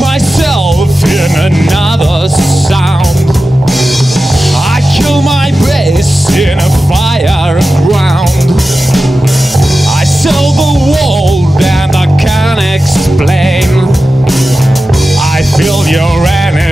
Myself in a sound.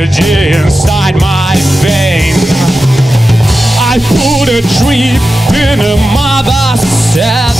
Energy inside my vein. I put a trip in a mother's set.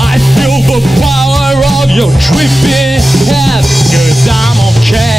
I feel the power of your trippy head Cause I'm okay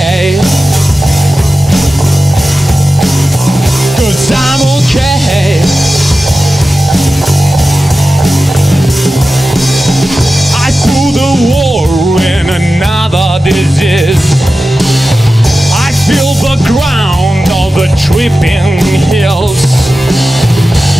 the ground of the tripping hills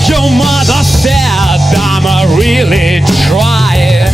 your mother said I'ma really try.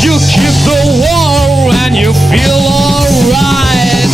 You keep the war and you feel alright.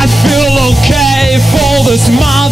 I feel okay for this mother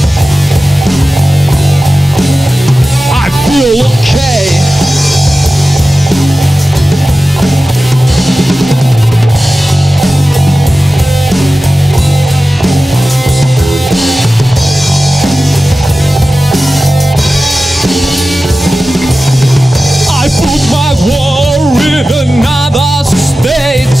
put war another state.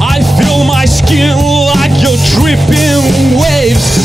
I feel my skin like you're tripping waves.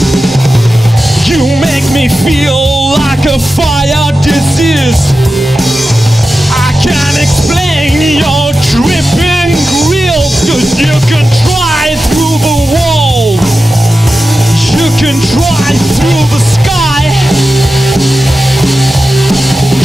You make me feel like a fire disease. I can't explain your dripping grills, cause you can try through the wall. You can through the sky.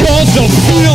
Cause I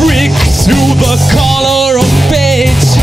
freak through the color of beige.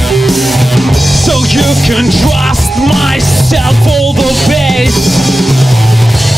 So you can trust myself for the base.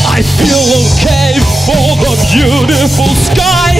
I feel okay for the beautiful sky.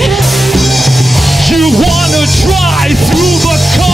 You wanna try through the colors